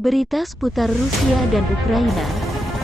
Berita seputar Rusia dan Ukraina.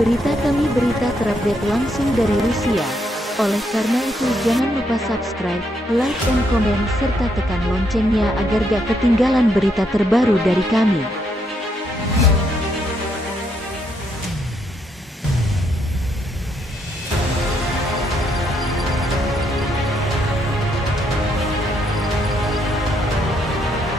Berita kami berita terupdate langsung dari Rusia. Oleh karena itu jangan lupa subscribe, like dan komen serta tekan loncengnya agar gak ketinggalan berita terbaru dari kami.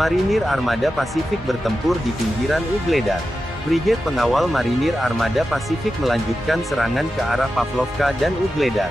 Marinir Armada Pasifik bertempur di pinggiran Ugledar. Brigade Pengawal Marinir Armada Pasifik melanjutkan serangan ke arah Pavlovka dan Ugledar.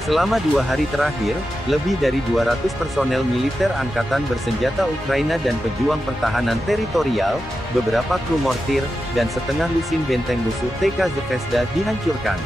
Selama dua hari terakhir, lebih dari 200 personel militer angkatan bersenjata Ukraina dan pejuang pertahanan teritorial, beberapa kru mortir, dan setengah lusin benteng musuh TK Zvezda dihancurkan.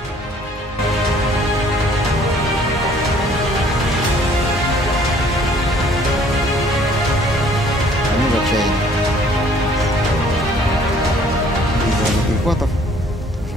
Перехватов уже.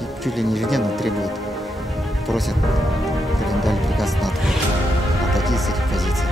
И чуть ли не ежедневно требуют, просят, дали приказ на отход. Отойти с этих позиций.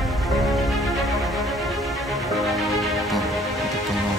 Понимаю.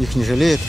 Их не жалеют.